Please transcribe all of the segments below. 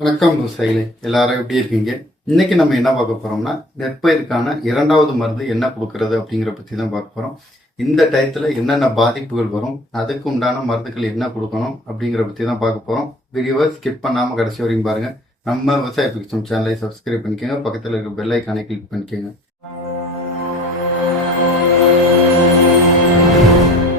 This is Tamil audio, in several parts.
வணக்கம் விவசாயிகளே எல்லாரும் எப்படி இருக்கீங்க? இன்னைக்கு நம்ம என்ன பார்க்க போறோம்னா நெற்பயிருக்கான இரண்டாவது மருந்து என்ன கொடுக்கறது அப்படிங்கிற பத்தி தான் பார்க்க போறோம். இந்த டயத்துல என்னென்ன பாதிப்புகள் வரும் அதுக்கு உண்டான மருந்துகள் என்ன கொடுக்கணும் அப்படிங்கிற பத்தி தான் பார்க்க போறோம். வீடியோவை ஸ்கிப் பண்ணாம கடைசி வரைக்கும் பாருங்க. நம்ம விவசாய பிக்சம் சேனலை சப்ஸ்கிரைப் பண்ணிக்கோங்க. பக்கத்தில் இருக்க பெல் ஐக்கானை கிளிக் பண்ணிக்கோங்க.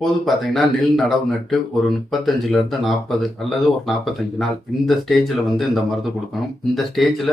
அப்போது பார்த்தீங்கன்னா நெல் நடவு நட்டு ஒரு முப்பத்தஞ்சுலேருந்து நாற்பது அல்லது ஒரு நாற்பத்தஞ்சு நாள் இந்த ஸ்டேஜில் வந்து இந்த மருந்து கொடுக்கணும். இந்த ஸ்டேஜில்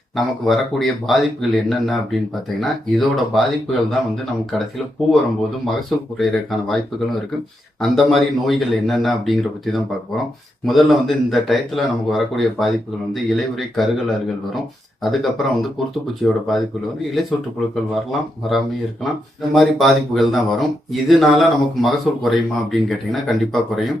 நமக்கு வரக்கூடிய பாதிப்புகள் என்னென்ன அப்படின்னு பார்த்தீங்கன்னா இதோட பாதிப்புகள் தான் வந்து நமக்கு கடைசியில் பூ வரும்போது மகசூல் குறையிறதுக்கான வாய்ப்புகளும் இருக்குது அந்த மாதிரி நோய்கள் என்னென்ன அப்படிங்கிற பற்றி தான் பார்க்க போகிறோம் முதல்ல வந்து இந்த டயத்தில் நமக்கு வரக்கூடிய பாதிப்புகள் வந்து இலைவுரை கருகலர்கள் வரும். அதுக்கப்புறம் வந்து குருத்துப்பூச்சியோட பாதிப்புகள் வரும் இலை சுற்றுப்புழுக்கள் வரலாம் வராமே இருக்கலாம். இந்த மாதிரி பாதிப்புகள் தான் வரும். இதனால நமக்கு மகசூல் குறையுமா அப்படின்னு கேட்டிங்கன்னா கண்டிப்பாக குறையும்.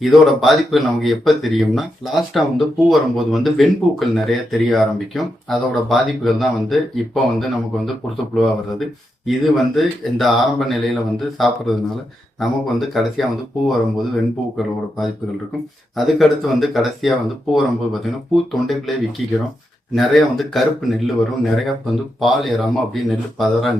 இதோட பாதிப்புகள் நமக்கு எப்போ தெரியும்னா லாஸ்டா வந்து பூ வரும்போது வந்து வெண்பூக்கள் நிறைய தெரிய ஆரம்பிக்கும். அதோட பாதிப்புகள் தான் வந்து இப்போ வந்து நமக்கு வந்து குருத்துப்புழுவா வர்றது. இது வந்து இந்த ஆரம்ப நிலையில வந்து சாப்பிட்றதுனால நமக்கு வந்து கடைசியா வந்து பூ வரும்போது வெண்பூக்களோட பாதிப்புகள் இருக்கும். அதுக்கடுத்து வந்து கடைசியா வந்து பூ வரும்போது பார்த்தீங்கன்னா பூ தொண்டைக்குள்ளே விக்கிக்கிறோம். நிறைய வந்து கருப்பு நெல் வரும் நிறைய வந்து பால் ஏறாம அப்படியே நெல் பதறா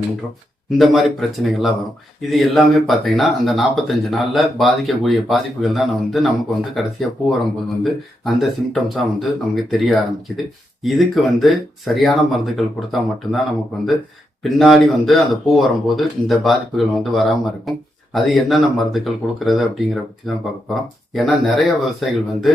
நின்றும். இந்த மாதிரி பிரச்சனைகள்லாம் வரும். இது எல்லாமே பார்த்தீங்கன்னா அந்த நாற்பத்தஞ்சு நாளில் பாதிக்கக்கூடிய பாதிப்புகள் தான் வந்து நமக்கு வந்து கடைசியாக பூ வரும்போது வந்து அந்த சிம்டம்ஸாக வந்து நமக்கு தெரிய ஆரம்பிக்குது. இதுக்கு வந்து சரியான மருந்துகள் கொடுத்தா மட்டும்தான் நமக்கு வந்து பின்னாடி வந்து அந்த பூ வரும்போது இந்த பாதிப்புகள் வந்து வராமல் இருக்கும். அது என்னென்ன மருந்துகள் கொடுக்கறது அப்படிங்கிற பற்றி தான் பார்க்க போகிறோம் ஏன்னா நிறைய விவசாயிகள் வந்து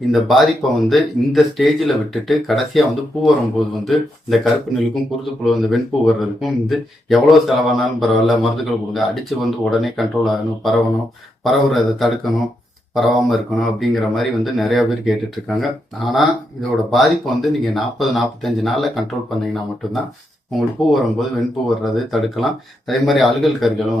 இந்த பாதிப்பை வந்து இந்த ஸ்டேஜில் விட்டுட்டு கடைசியாக வந்து பூ வரும்போது வந்து இந்த கருப்பு நெல்லுக்கும் குருத்துப்புழு இந்த வெண்பூ வர்றதுக்கும் வந்து எவ்வளோ செலவானாலும் பரவாயில்ல. மருந்துகள் கொடுங்க. அடித்து வந்து உடனே கண்ட்ரோல் ஆகணும் பரவணும். பரவுறதை தடுக்கணும் பரவாமல் இருக்கணும் அப்படிங்கிற மாதிரி வந்து நிறையா பேர் கேட்டுட்ருக்காங்க. ஆனால் இதோட பாதிப்பு வந்து நீங்கள் நாற்பது நாற்பத்தஞ்சு நாளில் கண்ட்ரோல் பண்ணிங்கன்னா மட்டும்தான் உங்களுக்கு பூ வரும்போது வெண்பூ வர்றது தடுக்கலாம். அதே மாதிரி அழுகல் கருகளும்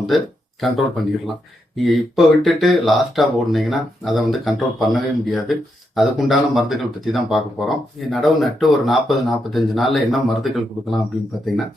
வந்து கண்ட்ரோல் பண்ணிடலாம். நீங்கள் இப்போ விட்டுட்டு லாஸ்ட்டாக போடுனீங்கன்னா அதை வந்து கண்ட்ரோல் பண்ணவே முடியாது. அதுக்குண்டான மருந்துகள் பற்றி தான் பார்க்க போகிறோம் நடவு நட்டு ஒரு நாற்பது நாற்பத்தஞ்சு நாளில் என்ன மருந்துகள் கொடுக்கலாம் அப்படின்னு பார்த்தீங்கன்னா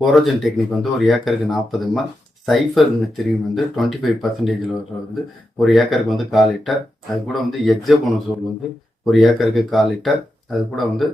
போரோஜன் டெக்னிக் வந்து ஒரு ஏக்கருக்கு நாற்பது எம்எல் சைஃபர் திரும்பி வந்து டுவெண்ட்டி ஃபைவ் பர்சன்டேஜில் வர்றது வந்து ஒரு ஏக்கருக்கு வந்து கால் லிட்டர். அது கூட வந்து எக்ஸபோனசோல் வந்து ஒரு ஏக்கருக்கு கால் லிட்டர். அது கூட வந்து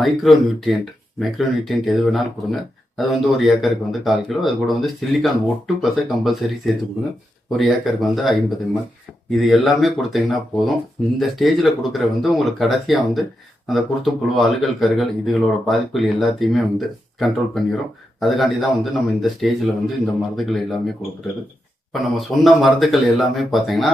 மைக்ரோ நியூட்ரியன்ட் மைக்ரோ நியூட்ரியன்ட் எது வேணாலும் கொடுங்க. அது வந்து ஒரு ஏக்கருக்கு வந்து கால் கிலோ. அது கூட வந்து சிலிக்கான் ஒட்டு பசை கம்பல்சரி சேர்த்து கொடுங்க. ஒரு ஏக்கருக்கு வந்து ஐம்பது எம்எல் இது எல்லாமே கொடுத்தீங்கன்னா போதும். இந்த ஸ்டேஜில் கொடுக்குற வந்து உங்களுக்கு கடைசியாக வந்து அந்த குருத்து புழு அழுகல் கருகள் இதுகளோட பாதிப்புகள் எல்லாத்தையுமே வந்து கண்ட்ரோல் பண்ணிடும் அதுக்காண்டி தான் வந்து நம்ம இந்த ஸ்டேஜில் வந்து இந்த மருந்துகள் எல்லாமே கொடுக்குறது. இப்போ நம்ம சொன்ன மருந்துகள் எல்லாமே பார்த்தீங்கன்னா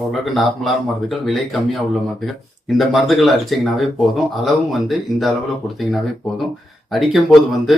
ஓரளவுக்கு நார்மலான மருந்துகள் விலை கம்மியாக உள்ள மருந்துகள். இந்த மருந்துகளை அடிச்சிங்கனாவே போதும். அளவும் வந்து இந்த அளவில் கொடுத்தீங்கனாவே போதும். அடிக்கும்போது வந்து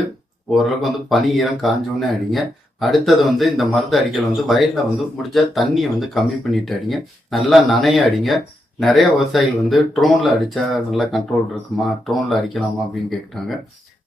ஓரளவுக்கு வந்து பனி ஈரம் காஞ்சோன்னே அடிங்க. அடுத்தது வந்து இந்த மருந்து அடிக்கல வந்து வயலில் வந்து முடிஞ்சா தண்ணியை வந்து கம்மி பண்ணிட்டு அடிங்க. நல்லா நனைய அடிங்க. நிறைய விவசாயிகள் வந்து ட்ரோனில் அடித்தா நல்லா கண்ட்ரோல் இருக்குமா? ட்ரோனில் அடிக்கலாமா அப்படின்னு கேட்குறாங்க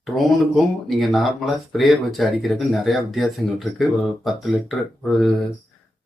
ட்ரோனுக்கும் நீங்கள் நார்மலாக ஸ்ப்ரேயர் வச்சு அடிக்கிறதுக்கு நிறையா வித்தியாசங்கள் இருக்குது ஒரு பத்து லிட்டர் ஒரு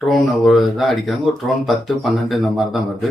ட்ரோன் ஒரு தான் அடிக்கிறாங்க. ஒரு ட்ரோன் பத்து பன்னெண்டு இந்த மாதிரி தான் வருது.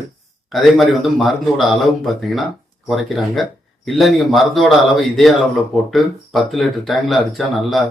அதே மாதிரி வந்து மருந்தோட அளவும் பார்த்தீங்கன்னா குறைக்கிறாங்க. இல்லை நீங்கள் மருந்தோட அளவை இதே அளவில் போட்டு பத்து லிட்டர் டேங்கில் அடித்தா நல்லா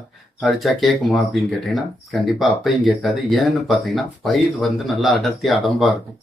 அடித்தா கேட்குமா அப்படின்னு கேட்டிங்கன்னா கண்டிப்பாக அப்பையும் கேட்காது. ஏன்னு பார்த்தீங்கன்னா பயிர் வந்து நல்லா அடர்த்தி அடம்பாக இருக்கும்.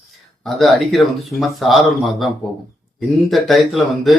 அதை அடிக்கிற வந்து சும்மா சாரல் மாதிரி தான் போகும். இந்த டயத்தில் வந்து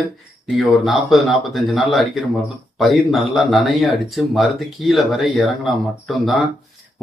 நீங்கள் ஒரு நாற்பது நாற்பத்தஞ்சு நாளில் அடிக்கிற மருந்து பயிர் நல்லா நனைய அடித்து மருந்து கீழே வரை இறங்கினா மட்டும்தான்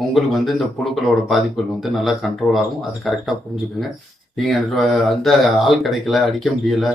உங்களுக்கு வந்து இந்த புழுக்களோட பாதிப்புகள் வந்து நல்லா கண்ட்ரோல் ஆகும். அது கரெக்டாக புரிஞ்சுக்கோங்க. நீங்கள் அந்த ஆள் கிடைக்கல அடிக்க முடியல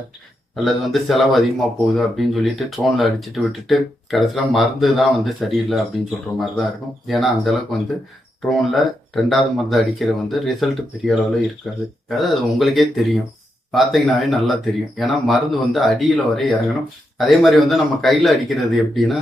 அல்லது வந்து செலவு அதிகமாக போகுது அப்படின்னு சொல்லிட்டு ட்ரோனில் அடிச்சுட்டு விட்டுட்டு கடைசியில் மருந்து தான் வந்து சரியில்லை அப்படின்னு சொல்கிற மாதிரி தான் இருக்கும். ஏன்னா அந்த அளவுக்கு வந்து ட்ரோனில் ரெண்டாவது மருந்து அடிக்கிற வந்து ரிசல்ட் பெரிய அளவில் இருக்காது. அதாவது அது உங்களுக்கே தெரியும். பார்த்தீங்கன்னாவே நல்லா தெரியும். ஏன்னா மருந்து வந்து அடியில் வரை இறங்கணும். அதே மாதிரி வந்து நம்ம கையில் அடிக்கிறது எப்படின்னா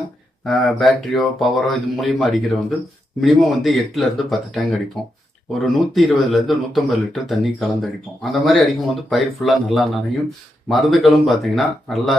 பேட்டரியோ பவரோ இது மூலியமாக அடிக்கிற வந்து மினிமம் வந்து எட்டுலேருந்து பத்து டேங்க் அடிப்போம். ஒரு நூற்றி இருபதுலேருந்து நூற்றம்பது லிட்டர் தண்ணி கலந்து அடிப்போம். அந்த மாதிரி அடிக்கும் போது பயிர் ஃபுல்லாக நல்லா நனையும். மருந்துகளும் பார்த்தீங்கன்னா நல்லா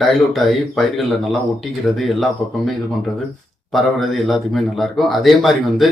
டைலூட் ஆகி பயிர்களில் நல்லா ஒட்டிக்கிறது எல்லா பக்கமுமே இது பண்ணுறது பரவுறது எல்லாத்துக்குமே நல்லாயிருக்கும். அதே மாதிரி வந்து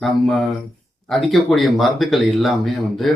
நம்ம அடிக்கக்கூடிய மருந்துகள் எல்லாமே வந்து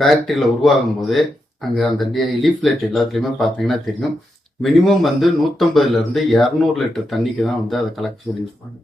ஃபேக்ட்ரியில் உருவாகும் போதே அங்கே அந்த லீஃப்லெட் எல்லாத்துலேயுமே பார்த்தீங்கன்னா தெரியும். மினிமம் வந்து நூற்றம்பதுலேருந்து இரநூறு லிட்டர் தண்ணிக்கு தான் வந்து அதை கலெக்ட் சொல்லியிருப்பாங்க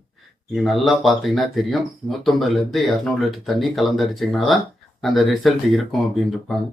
நீங்கள் நல்லா பார்த்தீங்கன்னா தெரியும். நூற்றம்பதுலேருந்து இரநூறு லிட்டர் தண்ணி கலந்து அடிச்சிங்கன்னா தான் அந்த ரிசல்ட் இருக்கும் அப்படின்னு இருப்பாங்க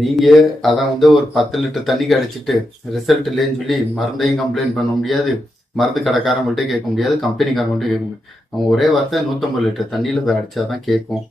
நீங்கள் அதை வந்து ஒரு பத்து லிட்டர் தண்ணி கழிச்சிட்டு ரிசல்ட் இல்லைன்னு சொல்லி மருந்தையும் கம்ப்ளைண்ட் பண்ண முடியாது. மருந்து கடைக்காரங்கள்ட்ட கேட்க முடியாது. கம்பெனிக்காரங்கள்ட்ட கேட்க முடியாது. அவங்க ஒரே வார்த்தை நூற்றம்பது லிட்டர் தண்ணியில் அதை அடித்தா தான் கேட்கும்.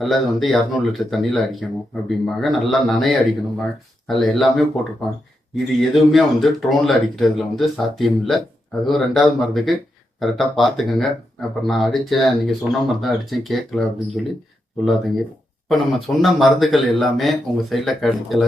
அல்லது வந்து இரநூறு லிட்டர் தண்ணியில் அடிக்கணும் அப்படிம்பாங்க. நல்லா நனைய அடிக்கணும்பாங்க அதில் எல்லாமே போட்டிருப்பாங்க. இது எதுவுமே வந்து ட்ரோனில் அடிக்கிறதுல வந்து சாத்தியம் இல்லை. அதுவும் ரெண்டாவது மருந்துக்கு கரெக்டாக பார்த்துக்கோங்க. அப்புறம் நான் அடித்தேன் நீங்கள் சொன்ன மாதிரி தான் அடித்தேன் கேட்கல அப்படின்னு சொல்லி சொல்லாதீங்க. இப்போ நம்ம சொன்ன மருந்துகள் எல்லாமே உங்கள் சைடில் கிடைக்கல.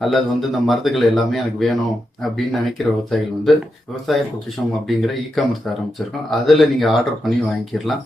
அல்லது வந்து இந்த மருந்துகள் எல்லாமே எனக்கு வேணும் அப்படின்னு நினைக்கிற விவசாயிகள் வந்து விவசாய பொக்கிஷம் அப்படிங்கிற இ காமர்ஸ் ஆரம்பிச்சிருக்கோம் அதில் நீங்கள் ஆர்டர் பண்ணி வாங்கிக்கிடலாம்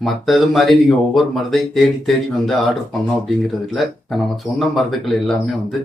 மற்றது மாதிரி நீங்கள் ஒவ்வொரு மருந்தை தேடி தேடி வந்து ஆர்டர் பண்ணோம் அப்படிங்கிறது இல்லை. இப்போ நம்ம சொன்ன மருந்துகள் எல்லாமே வந்து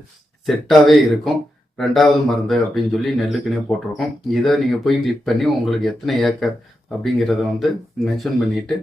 செட்டாகவே இருக்கும். ரெண்டாவது மருந்து அப்படின்னு சொல்லி நெல்லுக்குன்னே போட்டிருக்கோம். இதை நீங்கள் போய் கிளிக் பண்ணி உங்களுக்கு எத்தனை ஏக்கர் அப்படிங்கிறத வந்து மென்ஷன் பண்ணிவிட்டு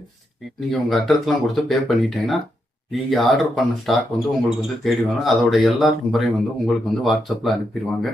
நீங்கள் உங்கள் அட்ரஸ்லாம் கொடுத்து பே பண்ணிட்டீங்கன்னா நீங்கள் ஆர்டர் பண்ண ஸ்டாக் வந்து உங்களுக்கு வந்து தேடி வரும். அதோட எல்லா நம்பரையும் வந்து உங்களுக்கு வந்து வாட்ஸ்அப்பில் அனுப்பிடுவாங்க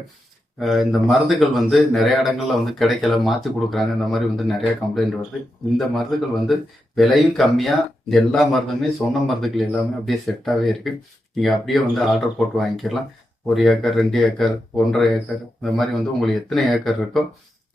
இந்த மருந்துகள் வந்து நிறைய இடங்கள்ல வந்து கிடைக்கல மாற்றி கொடுக்குறாங்க. இந்த மாதிரி வந்து நிறைய கம்ப்ளைண்ட் வருது. இந்த மருந்துகள் வந்து விலையும் கம்மியாக இந்த எல்லா மருந்துமே சொன்ன மருந்துகள் எல்லாமே அப்படியே செட்டாகவே இருக்குது நீங்கள் அப்படியே வந்து ஆர்டர் போட்டு வாங்கிக்கலாம். ஒரு ஏக்கர் ரெண்டு ஏக்கர் ஒன்றரை ஏக்கர் இந்த மாதிரி வந்து உங்களுக்கு எத்தனை ஏக்கர் இருக்கோ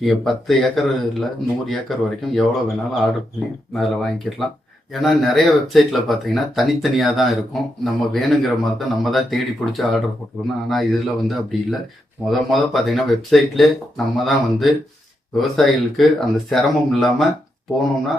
நீங்கள் பத்து ஏக்கர் இல்லை நூறு ஏக்கர் வரைக்கும் எவ்வளோ வேணாலும் ஆர்டர் பண்ணி அதில் வாங்கிக்கலாம். ஏன்னா நிறைய வெப்சைட்டில் பார்த்தீங்கன்னா தனித்தனியாக தான் இருக்கும். நம்ம வேணுங்கிற மாதிரி தான் நம்ம தான் தேடி பிடிச்சி ஆர்டர் போட்டுருக்கணும் ஆனால் இதில் வந்து அப்படி இல்லை. முத முத பார்த்தீங்கன்னா வெப்சைட்லேயே நம்ம தான் வந்து விவசாயிகளுக்கு அந்த சிரமம் இல்லாமல் போனோம்னா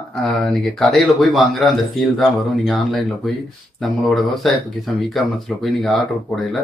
நீங்கள் கடையில் போய் வாங்குற அந்த ஃபீல் தான் வரும். நீங்கள் ஆன்லைனில் போய் நம்மளோட விவசாய பொக்கிஷம் இ காமர்ஸில் போய் நீங்கள் ஆர்டர் போடையில்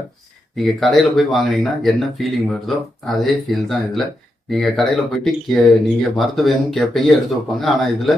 நீங்கள் கடையில் போய் வாங்கினீங்கன்னா என்ன ஃபீலிங் வருதோ அதே ஃபீல் தான் இதில். நீங்கள் கடையில் போயிட்டு கே நீங்கள் மருந்து வேணும்னு கேட்பீங்க எடுத்து வைப்பாங்க. ஆனால் இதில்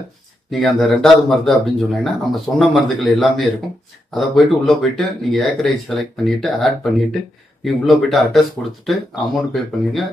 நீங்கள் அந்த ரெண்டாவது மருந்து அப்படின்னு சொன்னீங்கன்னா நம்ம சொன்ன மருந்துகள் எல்லாமே இருக்கும். அதை போயிட்டு உள்ளே போயிட்டு நீங்கள் ஏக்கரேஜ் செலக்ட் பண்ணிவிட்டு ஆட் பண்ணிவிட்டு நீங்கள் உள்ளே போயிட்டு அட்ரஸ் கொடுத்துட்டு அமௌண்ட் பே பண்ணிடுங்க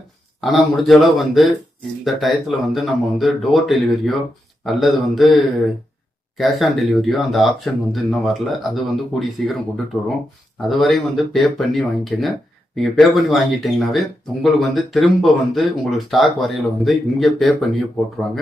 ஆனால் முடிஞ்ச அளவு வந்து இந்த டயத்தில் வந்து நம்ம வந்து டோர் டெலிவரியோ அல்லது வந்து கேஷ் ஆன் டெலிவரியோ அந்த ஆப்ஷன் வந்து இன்னும் வரல. அது வந்து கூடிய சீக்கிரம் கொண்டுட்டு வரும் அது வரையும் வந்து பே பண்ணி வாங்கிக்கோங்க. நீங்கள் பே பண்ணி வாங்கிட்டீங்கன்னாவே உங்களுக்கு வந்து திரும்ப வந்து உங்களுக்கு ஸ்டாக் வரையில் வந்து இங்கே பே பண்ணியே போட்டுருவாங்க.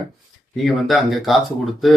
நீங்கள் வந்து அங்கே காசு கொடுத்து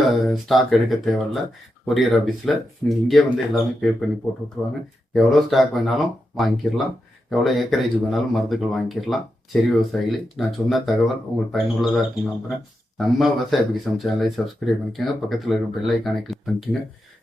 ஸ்டாக் எடுக்க தேவையில்ல. கொரியர் ஆஃபீஸில் இங்கே வந்து எல்லாமே பே பண்ணி போட்டு விட்ருவாங்க எவ்வளோ ஸ்டாக் வேணாலும் வாங்கிக்கிடலாம் எவ்வளோ ஏக்கரேஜ் வேணாலும் மருந்துகள் வாங்கிக்கிடலாம் சரி விவசாயிகளே நான் சொன்ன தகவல் உங்களுக்கு பயனுள்ளதாக இருக்குன்னு நம்புகிறேன் நம்ம விவசாய பிகிசம் சேனலை சப்ஸ்கிரைப் பண்ணிக்கோங்க. பக்கத்தில் இருக்க பெல் ஐக்கானை கிளிக் பண்ணிக்கோங்க.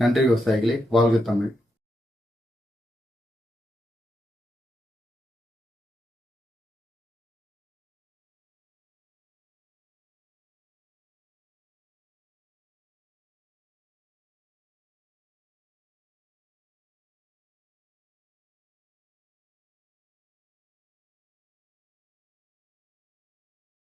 நன்றி விவசாயிகளே. வாழ்க தமிழ்.